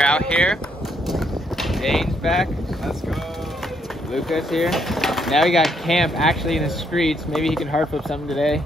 We're out here. Dane's back. Let's go. Luca's here. Now we got Camp actually in the streets. Maybe he can hard flip something today.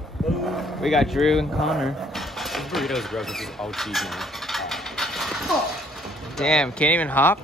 We got Drew and Conner. This burrito is gross. It's just all cheese now. Damn, can't even hop?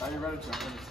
Are you ready to jump in the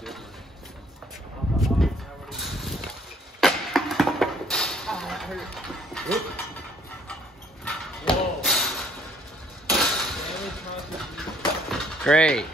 Great.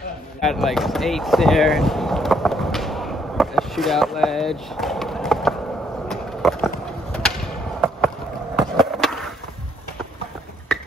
Got like eight there. A shootout ledge.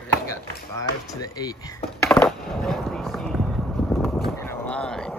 Then got five to the eight. In a line.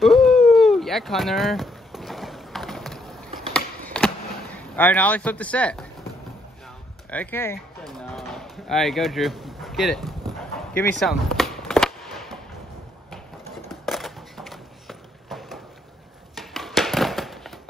Ooh, yeah, Conner. All right, now let's flip the set. No. Okay. No. All right, go, Drew. Get it. Give me something.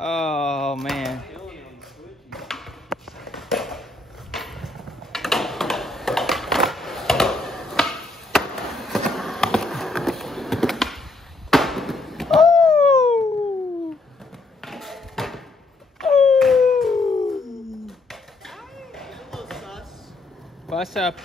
Oh man. What's up?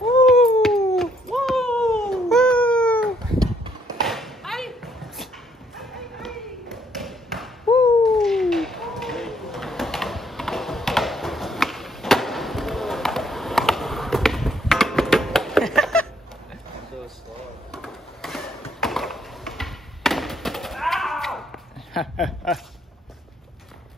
Woo! Woo! Woo! Woo! So slow.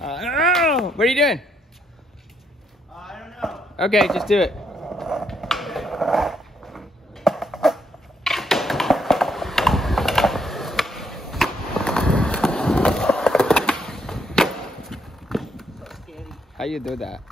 Uh, what are you doing? I don't know. Okay, just do it. How you do that?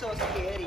So scary.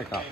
okay. Frick.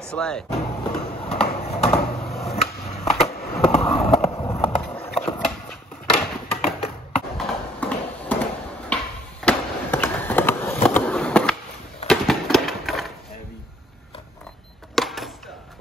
Slay.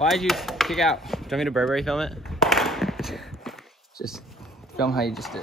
Why'd you kick out? Do you want me to Burberry film it? Just film how you just did.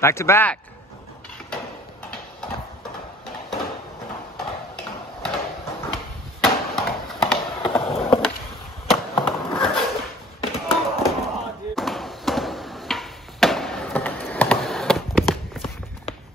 Back to back.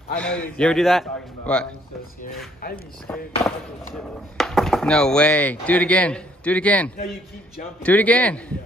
I You ever do that? What? I'm so scared. I'd be scared. to fucking shit. No way. Do it again. Do it again. No, you keep jumping. Do it again.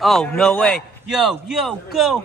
Oh, no way. Yo, yo, go.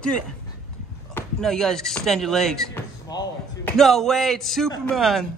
Do it. No, you guys extend your legs. No way, it's Superman.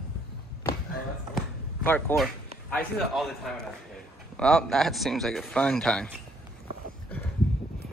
Parkour. I see that all the time when I was a kid. Well, that seems like a fun time.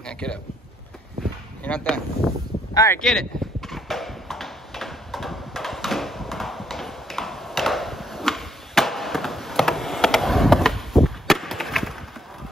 Yeah, get up. You're not done. All right, get it.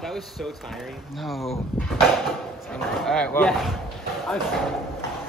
That was so tiring. No. All right, well,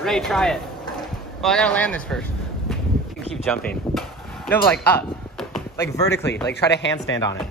Ray, try it. well, I gotta land this first. You can keep jumping. No, but like up. Like vertically. Like try to handstand on it.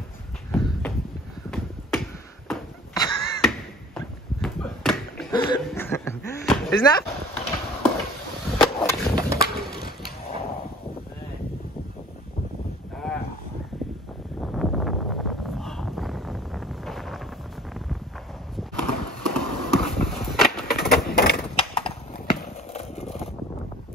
Isn't that?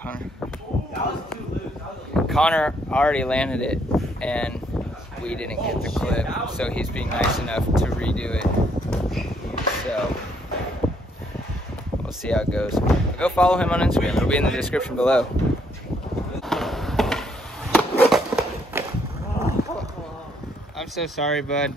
Sorry, Conner. Conner already landed it, and we didn't get the clip, so he's being nice enough to redo it. So we'll see how it goes. Go follow him on Instagram. It'll be in the description below. I'm so sorry, bud.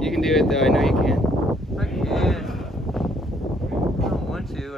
You can do it though. I know you can.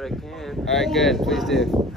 I can. I don't want to, but I can. All right, good. Please do.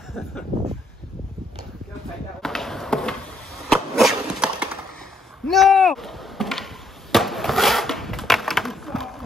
No!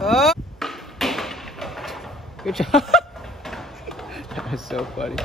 Oh. Good job. that was so funny.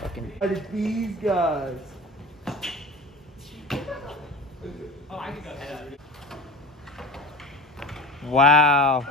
Fucking. These guys. Wow.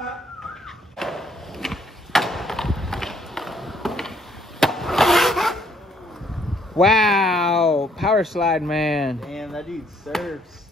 Wow. Power slide, man. Damn, that dude surfs.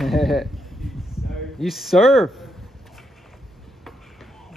you surf.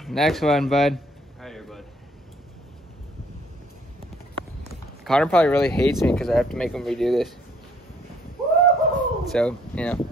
Next one, bud. Right here, bud. Conner probably really hates me because I have to make him redo this. So, you know,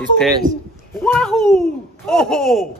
he's pissed. Wahoo! Oh!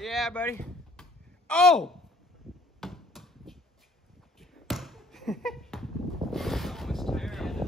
Yeah, buddy. Oh!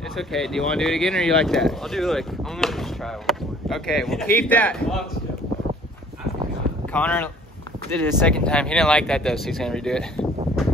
it's okay. Do you want to do it again or you like that? I'll do like, I'm gonna just try one. Okay, we'll keep that. Conner did it a second time. He didn't like that though, so he's gonna redo it.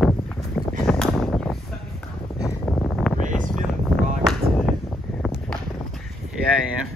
Yeah, I am.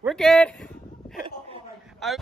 We're good. I-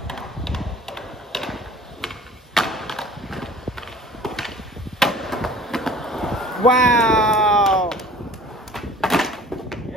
Wow.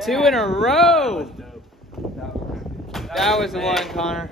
Two in a row. That was the one, Conner.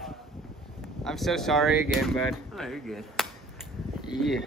I'm so sorry again, bud. Oh, you're good. Yeah.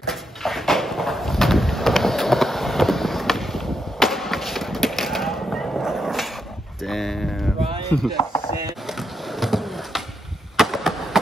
Damn.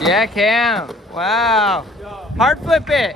Yeah, Cam. Wow. Hard flip it.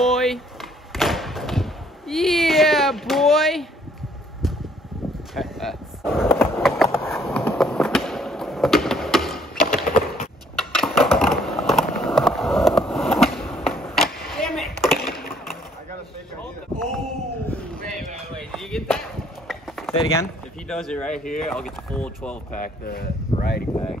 Again. If he does it right here, I'll get the full 12 pack, the variety pack.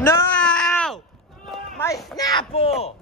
No! My Snapple!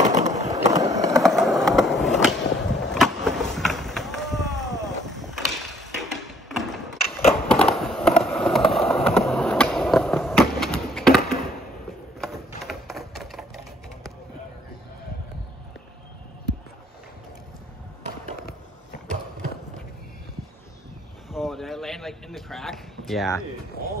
Oh, did I land like in the crack? Yeah. No,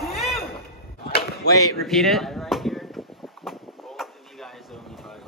dude! Wait, repeat it. Right here, both of you guys know what I'm talking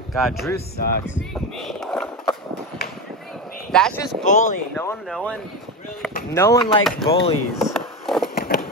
about. God, Drew sucks. That's just bullying. No one, no one, no one likes bullies.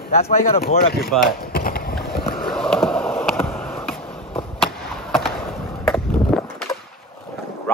That's why you gotta board up your butt.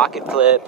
Rocket flip.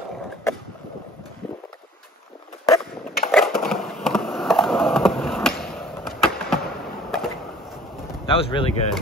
That was really good.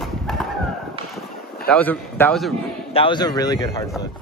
That was a that was a that was a really good hard flip.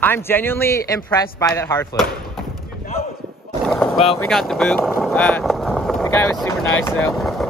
I'm genuinely impressed by that hard flip. Well, we got the boot. Uh, the guy was super nice though.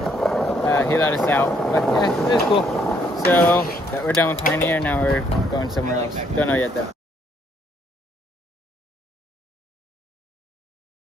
Uh, he let us out, but yeah, it was cool. So we're done with Pioneer. Now we're going somewhere else. Don't know yet though.